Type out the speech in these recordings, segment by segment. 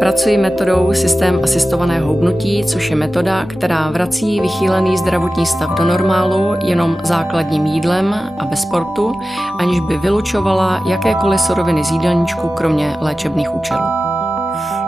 Pracuji metodou systém asistovaného hubnutí, což je metoda, která vrací vychýlený zdravotní stav do normálu jenom základním jídlem a bez sportu, aniž by vylučovala jakékoliv suroviny z jídelníčku, kromě léčebných účelů.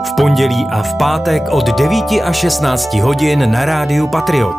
V pondělí a v pátek od 9 až 16 hodin na rádiu Patriot.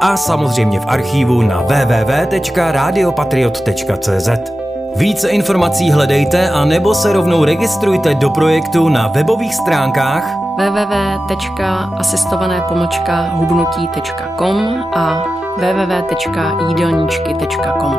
A samozřejmě v archívu na www.radiopatriot.cz. Více informací hledejte a nebo se rovnou registrujte do projektu na webových stránkách www.asistované-hubnutí.com a www.jídelníčky.com.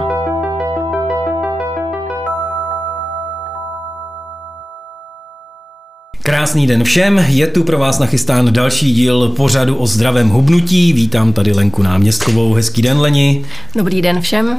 Krásný den všem, je tu pro vás nachystán další díl pořadu o zdravém hubnutí. Vítám tady Lenku Náměstkovou, hezký den Leni. Dobrý den všem.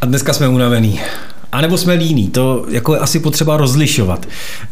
A dneska jsme unavený. A nebo jsme líní, to jako je asi potřeba rozlišovat.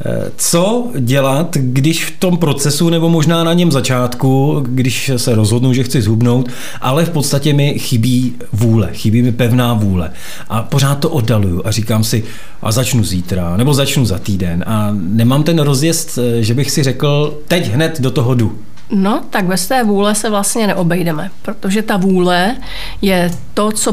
Eh, co dělat, když v tom procesu, nebo možná na něm začátku, když se rozhodnu, že chci zhubnout, ale v podstatě mi chybí vůle, chybí mi pevná vůle. A pořád to oddaluju a říkám si, a začnu zítra, nebo začnu za týden. A nemám ten rozjezd, eh, že bych si řekl, teď hned do toho jdu. No, tak bez té vůle se vlastně neobejdeme, protože ta vůle je to, co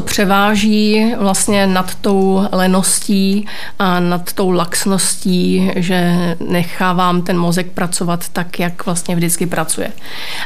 převáží vlastně nad tou leností a nad tou laxností, že nechávám ten mozek pracovat tak, jak vlastně vždycky pracuje.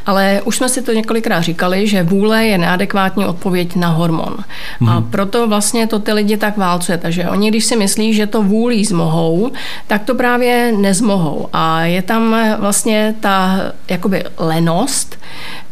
Ale už jsme si to několikrát říkali, že vůle je neadekvátní odpověď na hormon. Hmm. A mhm. proto vlastně to ty lidi tak válcuje. Takže oni, když si myslí, že to vůlí zmohou, tak to právě nezmohou. A je tam vlastně ta jakoby lenost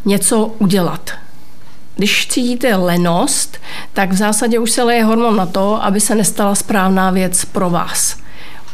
něco udělat. Když cítíte lenost, tak v zásadě už se leje hormon na to, aby se nestala správná věc pro vás.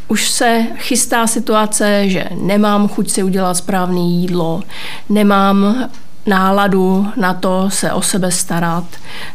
Už se chystá situace, že nemám chuť si udělat správné jídlo, nemám náladu na to se o sebe starat,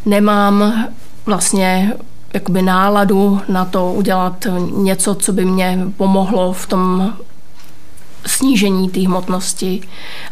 nemám vlastně jakoby náladu na to udělat něco, co by mě pomohlo v tom snížení té hmotnosti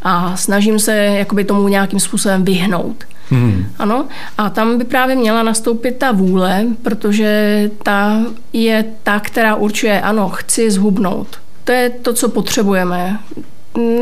a snažím se jakoby tomu nějakým způsobem vyhnout. Hmm. Ano, a tam by právě měla nastoupit ta vůle, protože ta je ta, která určuje, ano, chci zhubnout. To je to, co potřebujeme.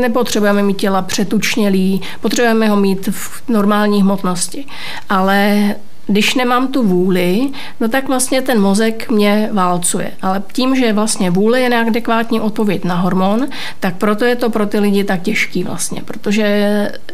Nepotřebujeme mít těla přetučnělý, potřebujeme ho mít v normální hmotnosti. Ale když nemám tu vůli, no tak vlastně ten mozek mě válcuje. Ale tím, že vlastně vůle je neadekvátní odpověď na hormon, tak proto je to pro ty lidi tak těžký vlastně, protože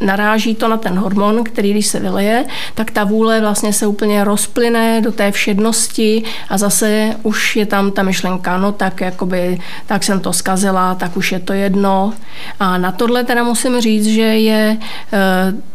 naráží to na ten hormon, který když se vyleje, tak ta vůle vlastně se úplně rozplyne do té všednosti a zase už je tam ta myšlenka, no tak jakoby, tak jsem to zkazila, tak už je to jedno. A na tohle teda musím říct, že je eh,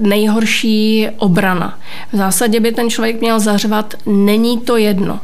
nejhorší obrana. V zásadě by ten člověk člověk měl zařvat, není to jedno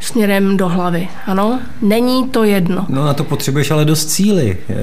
směrem do hlavy. Ano, není to jedno. No na to potřebuješ ale dost cíly, eh,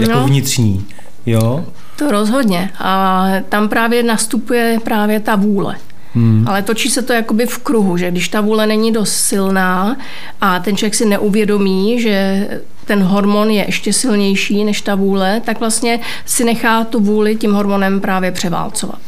jako no, vnitřní. Jo? To rozhodně. A tam právě nastupuje právě ta vůle. Hmm. Ale točí se to jakoby v kruhu, že když ta vůle není dost silná a ten člověk si neuvědomí, že ten hormon je ještě silnější než ta vůle, tak vlastně si nechá tu vůli tím hormonem právě převálcovat.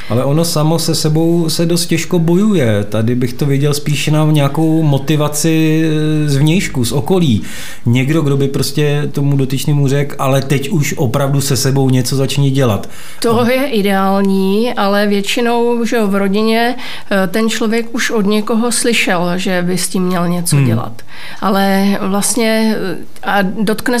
Ale ono samo se sebou se dost těžko bojuje. Tady bych to viděl spíše na nějakou motivaci z vnějšku, z okolí. Někdo, kdo by prostě tomu dotyčnému řekl, ale teď už opravdu se sebou něco začne dělat. To je ideální, ale většinou že v rodině eh, ten člověk už od někoho slyšel, že by s tím měl něco hmm. dělat. Ale vlastně a dotkne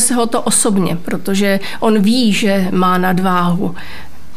se ho to osobně, protože on ví, že má nadváhu.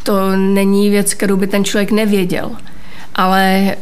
To není věc, kterou by ten člověk nevěděl. Ale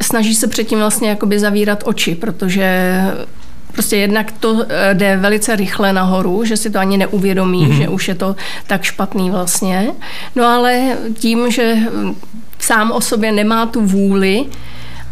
snaží se předtím vlastně jakoby zavírat oči, protože Prostě jednak to eh, jde velice rychle nahoru, že si to ani neuvědomí, mm-hmm. že už je to tak špatný vlastně. No ale tím, že sám o sobě nemá tu vůli,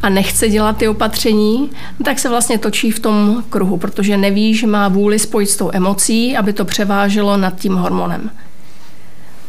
a nechce dělat ty opatření, tak se vlastně točí v tom kruhu, protože neví, že má vůli spojit s tou emocí, aby to převáželo nad tím hormonem.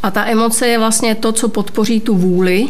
A ta emoce je vlastně to, co podpoří tu vůli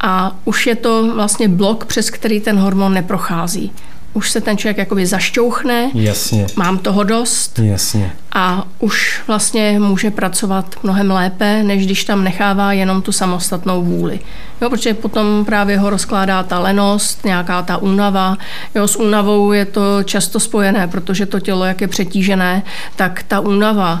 a už je to vlastně blok, přes který ten hormon neprochází. Už se ten člověk jakoby zašťouchne, Jasně. mám toho dost Jasně. a už vlastně může pracovat mnohem lépe, než když tam nechává jenom tu samostatnou vůli. Jo, protože potom právě ho rozkládá ta lenost, nějaká ta únava. Jo, s únavou je to často spojené, protože to tělo, jak je přetížené, tak ta únava,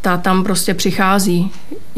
ta tam prostě přichází.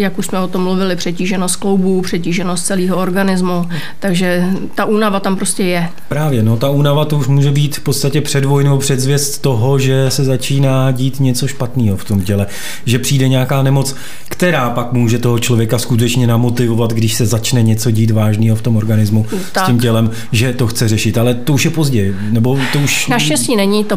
Jak už jsme o tom mluvili, přetíženost kloubů, přetíženost celého organismu, takže ta únava tam prostě je. Právě, no ta únava to už může být v podstatě předvoj nebo předzvěst toho, že se začíná dít něco špatného v tom těle, že přijde nějaká nemoc, která pak může toho člověka skutečně namotivovat, když se začne něco dít vážného v tom organismu tak. s tím tělem, že to chce řešit, ale to už je pozdě, nebo to už... Naštěstí není to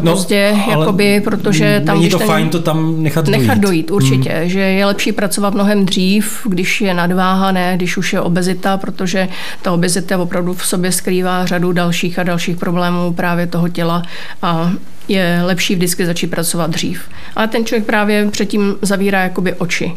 no, pozdě, jakoby, protože tam... Není to ten... fajn to tam nechat dojít. Nechat dojít, určitě, hmm. že je lepší pracovat mnohem dřív, když je nadváha, ne, když už je obezita, protože ta obezita opravdu v sobě skrývá řadu dalších a dalších problémů právě toho těla a je lepší vždycky začít pracovat dřív. Ale ten člověk právě předtím zavírá jakoby oči.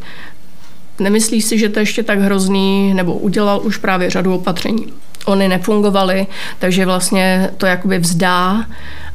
Nemyslí si, že to je ještě tak hrozný, nebo udělal už právě řadu opatření. Ony nefungovaly, takže vlastně to jakoby vzdá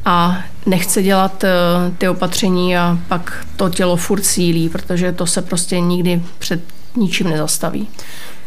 a nechce dělat eh, ty opatření a pak to tělo furt sílí, protože to se prostě nikdy před ničím nezastaví.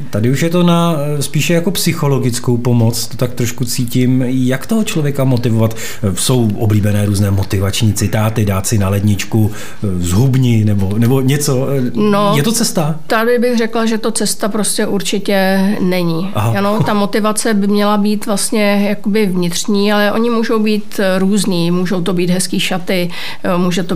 Tady už je to na spíše jako psychologickou pomoc, to tak trošku cítím, jak toho člověka motivovat. Jsou oblíbené různé motivační citáty, dát si na ledničku zhubni nebo, nebo něco. No, je to cesta? Tady bych řekla, že to cesta prostě určitě není. Ano, ta motivace by měla být vlastně jakoby vnitřní, ale oni můžou být různý. Můžou to být hezký šaty, může to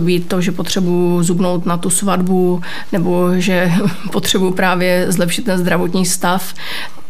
být to, že potřebuji zubnout na tu svatbu, nebo že potřebuji právě zlepšit ten zdravotní stav,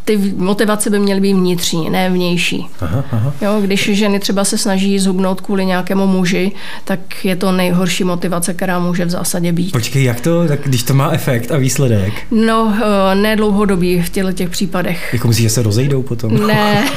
ty motivace by měly být vnitřní, ne vnější. Aha, aha. Jo, když ženy třeba se snaží zhubnout kvůli nějakému muži, tak je to nejhorší motivace, která může v zásadě být. Počkej, jak to, tak když to má efekt a výsledek? No, eh, ne dlouhodobý v těchto těch případech. Jako myslíš, že se rozejdou potom? Ne,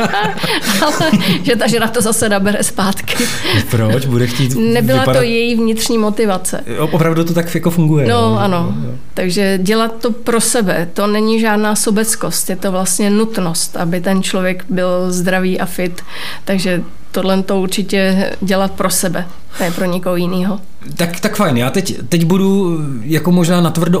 ale že ta žena to zase nabere zpátky. Proč? Bude chtít Nebyla vypadat... to její vnitřní motivace. Opravdu to tak jako funguje. No, no ano. Takže dělat to pro sebe, to není žádná sobeckost je to vlastně nutnost, aby ten člověk byl zdravý a fit. Takže tohle to určitě dělat pro sebe, ne pro někoho jiného. Tak, tak fajn, já teď, teď budu jako možná natvrdo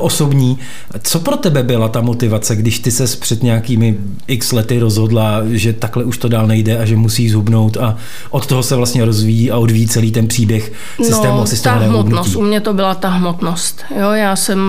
osobní. Co pro tebe byla ta motivace, když ty se před nějakými x lety rozhodla, že takhle už to dál nejde a že musí zhubnout a od toho se vlastně rozvíjí a odvíjí celý ten příběh systému no, ta hmotnost, u mě to byla ta hmotnost. Jo, já jsem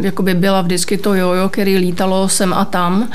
jakoby byla vždycky to jojo, který lítalo sem a tam,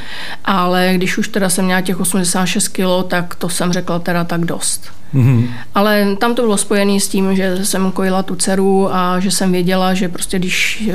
ale když už teda jsem měla těch 86 kilo, tak to jsem řekla teda tak dost. Mm-hmm. Ale tam to bylo spojené s tím, že jsem kojila tu dceru a že jsem věděla, že prostě když eh,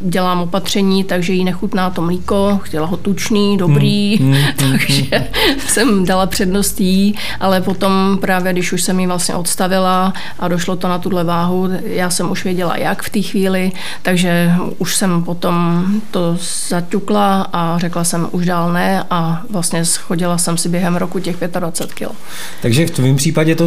dělám opatření, takže jí nechutná to mlíko, chtěla ho tučný, dobrý, mm-hmm. takže jsem dala přednost jí, ale potom právě, když už jsem ji vlastně odstavila a došlo to na tuhle váhu, já jsem už věděla, jak v té chvíli, takže už jsem potom to zaťukla a řekla jsem už dál ne a vlastně schodila jsem si během roku těch 25 kg. Takže v tvém případě to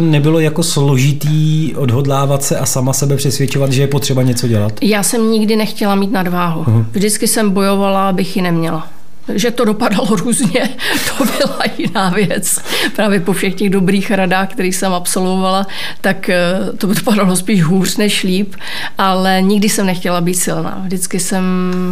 nebylo jako složitý odhodlávat se a sama sebe přesvědčovat, že je potřeba něco dělat? Já jsem nikdy nechtěla mít nadváhu. Uh-huh. Vždycky jsem bojovala, abych ji neměla. Že to dopadalo různě, to byla jiná věc. Právě po všech těch dobrých radách, které jsem absolvovala, tak eh, to dopadalo spíš hůř než líp, ale nikdy jsem nechtěla být silná. Vždycky jsem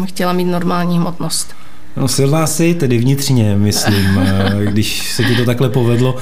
chtěla mít normální hmotnost. No silná si, tedy vnitřně, myslím, eh, když se ti to takhle povedlo.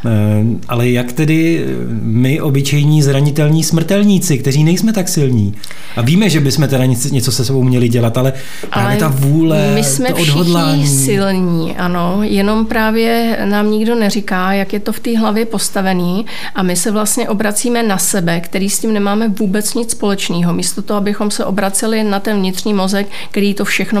Eh, ale jak tedy my, obyčejní zranitelní smrtelníci, kteří nejsme tak silní a víme, že bychom teda něco se sebou měli dělat, ale právě ale ta vůle, my jsme to odhodlání. silní, ano, jenom právě nám nikdo neříká, jak je to v té hlavě postavený a my se vlastně obracíme na sebe, který s tím nemáme vůbec nic společného, místo toho, abychom se obraceli na ten vnitřní mozek, který to všechno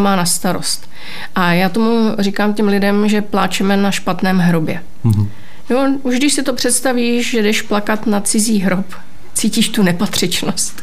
má na starost. A já tomu říkám těm lidem, že pláčeme na špatném hrobě. Mm-hmm. Jo, už když si to představíš, že jdeš plakat na cizí hrob, cítíš tu nepatřičnost.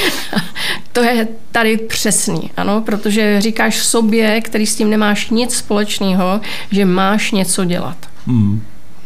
to je tady přesný, ano, protože říkáš sobě, který s tím nemáš nic společného, že máš něco dělat. Hmm.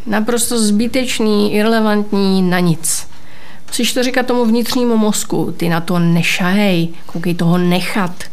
Naprosto zbytečný, irrelevantní, na nic. Musíš to říkat tomu vnitřnímu mozku, ty na to nešahej, koukej toho nechat.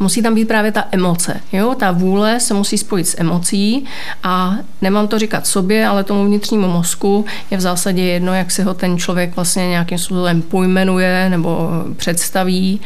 Musí tam být právě ta emoce. Jo? Ta vůle se musí spojit s emocí a nemám to říkat sobě, ale tomu vnitřnímu mozku je v zásadě jedno, jak si ho ten člověk vlastně nějakým způsobem pojmenuje nebo představí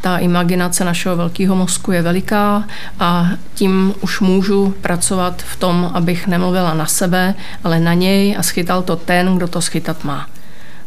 ta imaginace našeho velkého mozku je veliká a tím už můžu pracovat v tom, abych nemluvila na sebe, ale na něj a schytal to ten, kdo to schytat má.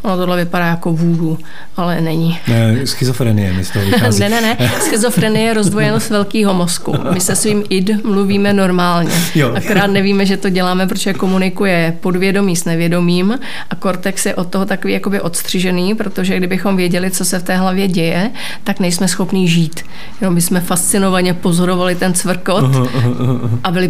Ono tohle vypadá jako vůdu, ale není. Ne, schizofrenie mi z toho vychází. ne, ne, ne. Schizofrenie je rozdvojenost velkého mozku. My se svým id mluvíme normálně. Jo. Akorát nevíme, že to děláme, protože komunikuje podvědomí s nevědomím a kortex je od toho takový jakoby odstřižený, protože kdybychom věděli, co se v té hlavě děje, tak nejsme schopní žít. Jenom by jsme fascinovaně pozorovali ten cvrkot uh-huh, uh-huh. a byli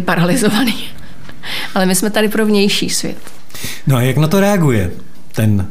paralizovaní. Ale my jsme tady pro vnější svět. No a jak na to reaguje ten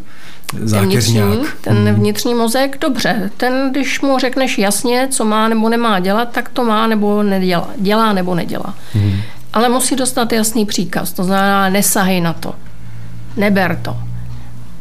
zákeřňák. Ten vnitřní, ten hmm. vnitřní mozek, dobře. Ten, když mu řekneš jasně, co má nebo nemá dělat, tak to má nebo nedělá. Dělá nebo nedělá. Hmm. Ale musí dostat jasný příkaz. To znamená, nesahej na to. Neber to.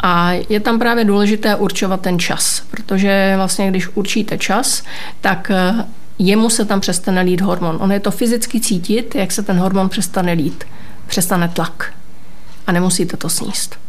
A je tam právě důležité určovat ten čas, protože vlastně když určíte čas, tak eh, jemu se tam přestane lít hormon. On je to fyzicky cítit, jak se ten hormon přestane lít. Přestane tlak. A nemusíte to sníst.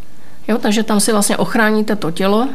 Jo, takže tam si vlastně ochráníte to tělo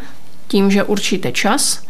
tím, že určíte čas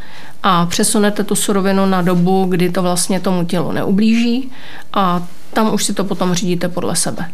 a přesunete tu surovinu na dobu, kdy to vlastně tomu tělu neublíží a tam už si to potom řídíte podle sebe.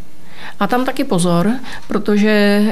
A tam taky pozor, protože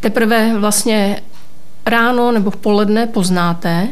teprve vlastně ráno nebo v poledne poznáte,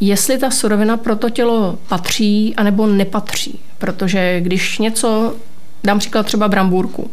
jestli ta surovina pro to tělo patří anebo nepatří. Protože když něco Dám příklad třeba brambůrku.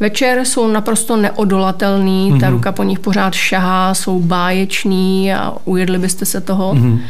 Večer jsou naprosto neodolatelný, mm-hmm. ta mhm. ruka po nich pořád šahá, jsou báječní a ujedli byste se toho. Mm-hmm.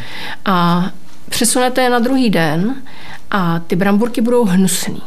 A přesunete je na druhý den a ty brambůrky budou hnusný.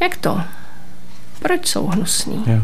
Jak to? Proč jsou hnusný? Yeah.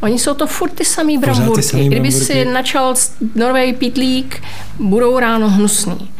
Oni jsou to furt ty samý brambůrky. Ty Kdyby brambůrky. si načal Norway pitlík, budou ráno hnusný.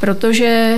Protože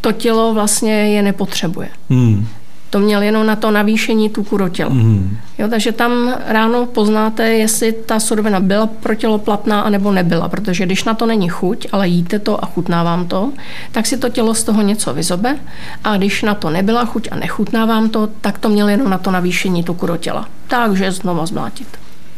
to tělo vlastně je nepotřebuje. Hmm to měl jenom na to navýšení tuku do těla. Mm. Jo, takže tam ráno poznáte, jestli ta surovina byla pro tělo platná anebo nebyla, protože když na to není chuť, ale jíte to a chutná vám to, tak si to tělo z toho něco vyzobe a když na to nebyla chuť a nechutná vám to, tak to měl jenom na to navýšení tuku do těla. Takže znova zmlátit.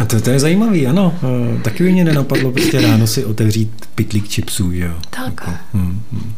A to, to je zajímavý, ano. E, taky by mě nenapadlo prostě ráno si otevřít pitlík čipsů, jo. Tak. Jako, hmm, hmm.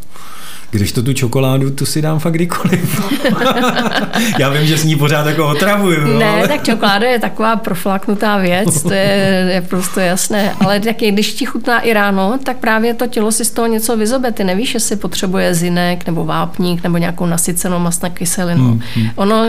Když to tu čokoládu, tu si dám fakt kdykoliv. Já vím, že s ní pořád jako otravuju. Ne, ale... tak čokoláda je taková proflaknutá věc, to je, je prostě jasné. Ale taky, když ti chutná i ráno, tak právě to tělo si z toho něco vyzobe. Ty nevíš, jestli potřebuje zinek nebo vápník nebo nějakou nasycenou masnou kyselinu. Hmm, hmm. Ono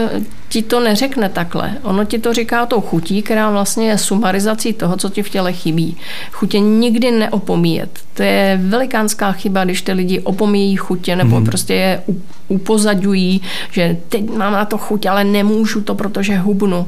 ti to neřekne takhle. Ono ti to říká tou chutí, která vlastně je sumarizací toho, co ti v těle chybí. Chutě nikdy neopomíjet. To je velikánská chyba, když ty lidi opomíjí chutě nebo hmm. prostě je upozaďují, že teď mám na to chuť, ale nemůžu to, protože hubnu.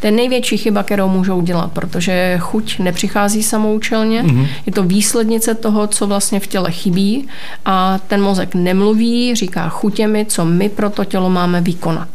To je největší chyba, kterou můžou dělat, protože chuť nepřichází samoučelně, mm-hmm. je to výslednice toho, co vlastně v těle chybí a ten mozek nemluví, říká chutěmi, co my pro to tělo máme vykonat.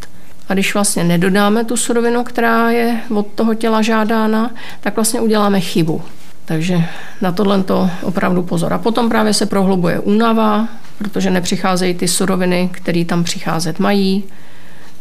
A když vlastně nedodáme tu surovinu, která je od toho těla žádána, tak vlastně uděláme chybu. Takže na tohle to opravdu pozor. A potom právě se prohlubuje únava, protože nepřicházejí ty suroviny, které tam přicházet mají.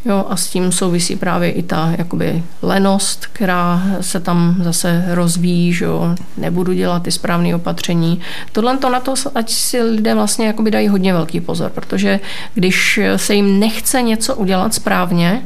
Jo, a s tím souvisí právě i ta jakoby lenost, která se tam zase rozvíjí, že jo, nebudu dělat ty správné opatření. Tohle to na to, ať si lidé vlastně jakoby dají hodně velký pozor, protože když se jim nechce něco udělat správně,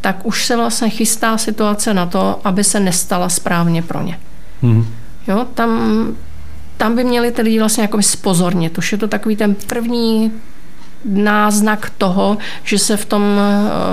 tak už se vlastně chystá situace na to, aby se nestala správně pro ně. Hmm. Jo, tam, tam by měli ty lidi vlastně jako spozornit. Už je to takový ten první náznak toho, že se v tom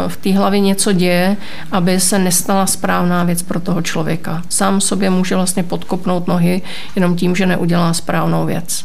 v té hlavě něco děje, aby se nestala správná věc pro toho člověka. Sám sobě může vlastně podkopnout nohy jenom tím, že neudělá správnou věc.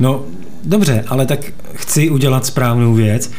No, dobře, ale tak chci udělat správnou věc.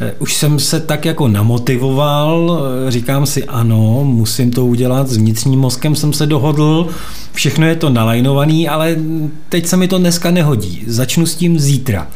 Eh, už jsem se tak jako namotivoval, eh, říkám si ano, musím to udělat, s vnitřním mozkem jsem se dohodl, všechno je to nalajnovaný, ale teď se mi to dneska nehodí. Začnu s tím zítra.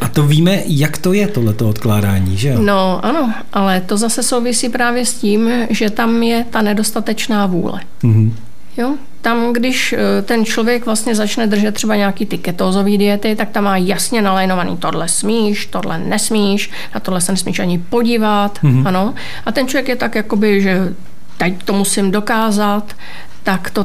A to víme, jak to je tohleto odkládání, že jo? No ano, ale to zase souvisí právě s tím, že tam je ta nedostatečná vůle. Mm-hmm. Jo? Tam, když eh, ten člověk vlastně začne držet třeba nějaký ty ketózové diety, tak tam má jasně nalajnovaný tohle smíš, tohle nesmíš, na tohle se nesmíš ani podívat, mm-hmm. ano. A ten člověk je tak jakoby, že teď to musím dokázat, tak to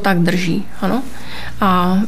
tak drží, ano. A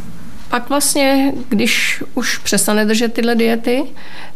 pak vlastně, když už přestane držet tyhle diety,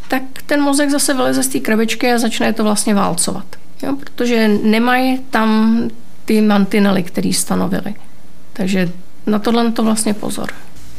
tak ten mozek zase vyleze z té krabičky a začne to vlastně válcovat. Jo? Protože nemají tam ty mantinely, které stanovili. Takže na tohle to vlastně pozor.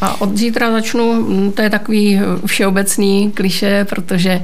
A od zítra začnu, mm, to je takový všeobecný kliše, protože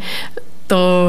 to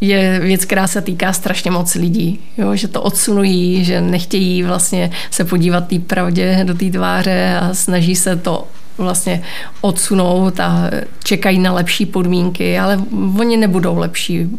je věc, která se týká strašně moc lidí, jo? že to odsunují, že nechtějí vlastně se podívat té pravdě do té tváře a snaží se to vlastně odsunout a čekají na lepší podmínky, ale oni nebudou lepší.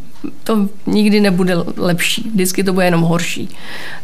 To nikdy nebude lepší, vždycky to bude jenom horší.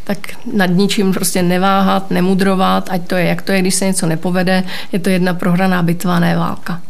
Tak nad ničím prostě neváhat, nemudrovat, ať to je, jak to je, když se něco nepovede, je to jedna prohraná bitva, ne válka.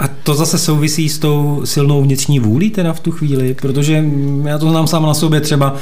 A to zase souvisí s tou silnou vnitřní vůlí teda v tu chvíli, protože já to znám sám na sobě třeba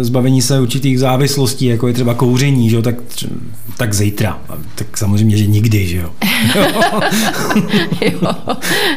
e, zbavení se určitých závislostí, jako je třeba kouření, že jo, tak, tak zítra. Tak samozřejmě, že nikdy, že jo. jo,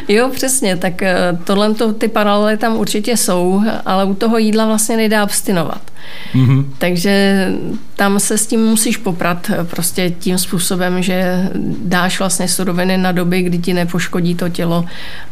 jo, přesně, tak eh, tohle ty paralely tam určitě jsou, ale u toho jídla vlastně nejde abstinovat. Mm-hmm. Takže tam se s tím musíš poprat prostě tím způsobem, že dáš vlastně suroviny na doby, kdy ti nepoškodí to tělo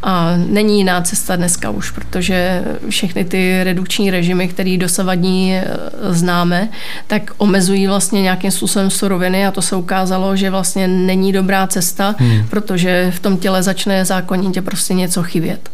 a není jiná cesta dneska už, protože všechny ty redukční režimy, které dosavadní e, známe, tak omezují vlastně nějakým způsobem suroviny a to se ukázalo, že vlastně není dobrá cesta, hmm. protože v tom těle začne zákonitě prostě něco chybět.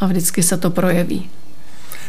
A vždycky se to projeví.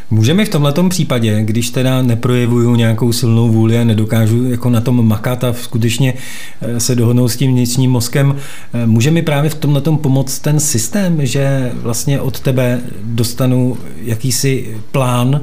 Můžeme v tomto případě, když teda neprojevuju nějakou silnou vůli a nedokážu jako na tom makat a skutečně eh, se dohodnout s tím vnitřním mozkem, eh, může mi právě v tomhle pomoct ten systém, že vlastně od tebe dostanu jakýsi plán,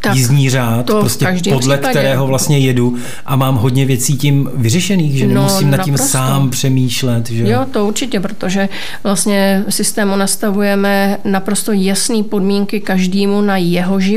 tak, jízdní řád, prostě podle případě. kterého vlastně jedu a mám hodně věcí tím vyřešených, že no, nemusím nad tím naprosto. sám přemýšlet. Že? Jo, to určitě, protože vlastně systému nastavujeme naprosto jasné podmínky každému na jeho život.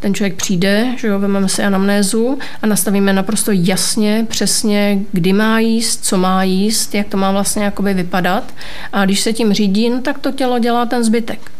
Ten člověk přijde, že jo, vezmeme si anamnézu a nastavíme naprosto jasně, přesně, kdy má jíst, co má jíst, jak to má vlastně jakoby vypadat. A když se tím řídí, no, tak to tělo dělá ten zbytek.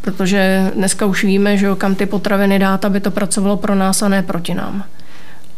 Protože dneska už víme, že jo, kam ty potraviny dát, aby to pracovalo pro nás a ne proti nám.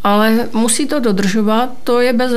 Ale musí to dodržovat, to je bez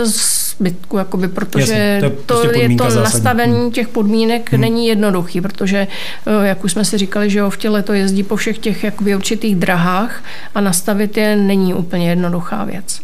zbytku, jakoby, protože Jasně, to, je, to, prostě je to zásadní. nastavení hmm. těch podmínek hmm. není jednoduchý, protože, eh, jak už jsme si říkali, že jo, v těle to jezdí po všech těch jakoby, určitých drahách a nastavit je není úplně jednoduchá věc.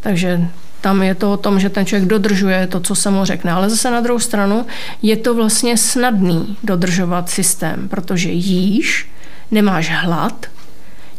Takže tam je to o tom, že ten člověk dodržuje to, co se mu řekne. Ale zase na druhou stranu je to vlastně snadný dodržovat systém, protože jíš, nemáš hlad,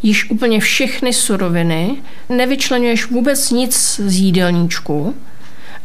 jíš úplně všechny suroviny, nevyčlenuješ vůbec nic z jídelníčku,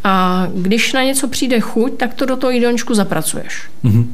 a když na něco přijde chuť, tak to do toho jídelníčku zapracuješ. Mm-hmm.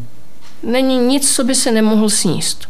Není nic, co by se nemohl sníst,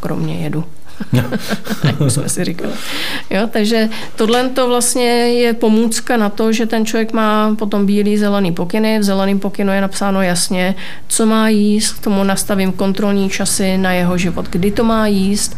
kromě jedu. jak jsme si říkali. Jo, takže tohle to vlastně je pomůcka na to, že ten člověk má potom bílý zelený pokyny. V zeleném pokynu je napsáno jasně, co má jíst, k tomu nastavím kontrolní časy na jeho život, kdy to má jíst,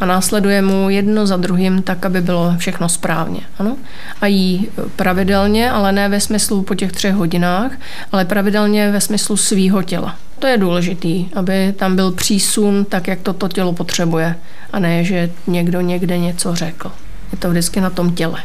a následuje mu jedno za druhým tak, aby bylo všechno správně. Ano? A jí pravidelně, ale ne ve smyslu po těch třech hodinách, ale pravidelně ve smyslu svýho těla. To je důležitý, aby tam byl přísun tak, jak toto tělo potřebuje. A ne, že někdo někde něco řekl. Je to vždycky na tom těle.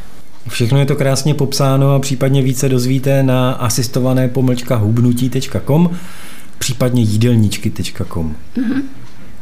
Všechno je to krásně popsáno a případně více dozvíte na asistované pomlčka hubnutí.com případně jídelníčky.com. Mm-hmm.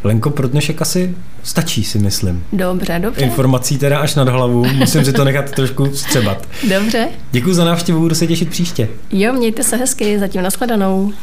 Lenko, pro dnešek asi stačí, si myslím. Dobře, dobře. Informací teda až nad hlavu, musím si to nechat trošku střebat. Dobře. Děkuji za návštěvu, budu se těšit příště. Jo, mějte se hezky, zatím nashledanou.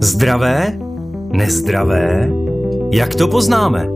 Zdravé? Nezdravé? Jak to poznáme?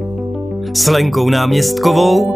S Lenkou náměstkovou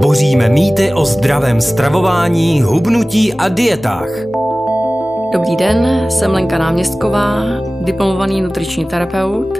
boříme mýty o zdravém stravování, hubnutí a dietách. Dobrý den, jsem Lenka Náměstková, diplomovaný nutriční terapeut.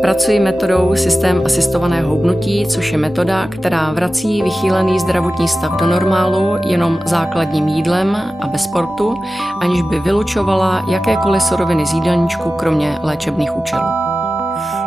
Pracuji metodou systém asistovaného hubnutí, což je metoda, která vrací vychýlený zdravotní stav do normálu jenom základním jídlem a bez sportu, aniž by vylučovala jakékoliv suroviny z jídelníčku, kromě léčebných účelů.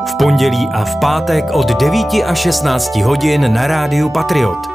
V pondělí a v pátek od 9 až 16 hodin na rádiu Patriot.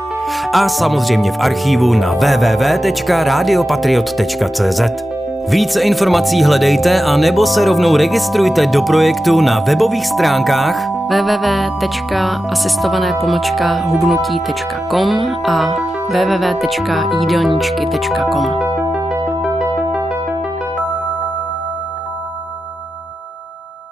A samozřejmě v archívu na www.radiopatriot.cz. Více informací hledejte a nebo se rovnou registrujte do projektu na webových stránkách www.asistované-hubnutí.com a www.jídelníčky.com.